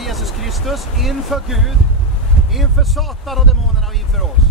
till Jesus Kristus inför Gud, inför Satan och demonerna och inför oss.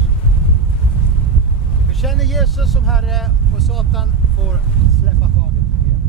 Bekänner Jesus som Herre och Satan får släppa taget med er.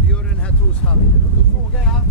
Vi gör den här troshandlingen. Och då frågar jag,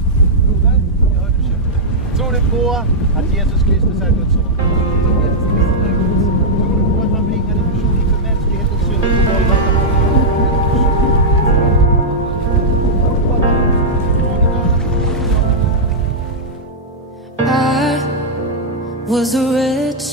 Robert, jag hörde du Tror du på att Jesus Kristus är Guds son? Was rich.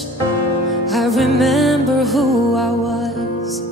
I remember who I was.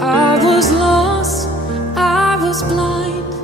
I was lost. I was blind.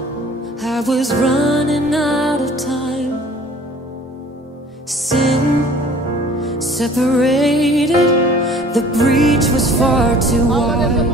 I was running out of time. Sin separated. The breach was far too wide.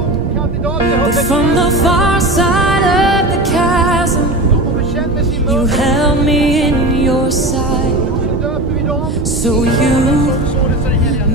But from the far side of the chasm,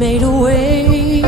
made a way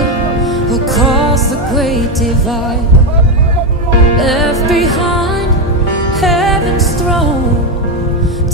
across the great divide. Left behind heaven's throne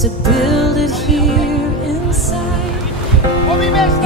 to build it here inside.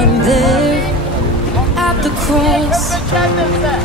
And there at the cross,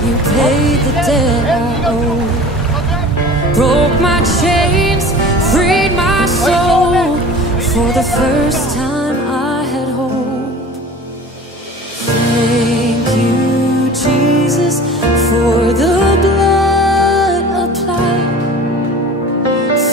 you paid the debt I owed. Broke my chains, freed my soul. For the first time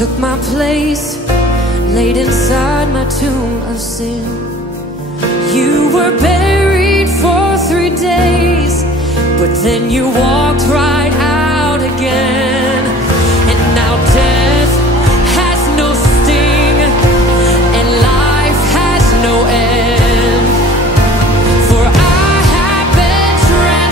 took my place, laid inside my tomb of sin. You were buried for three days, but then you walked right out again.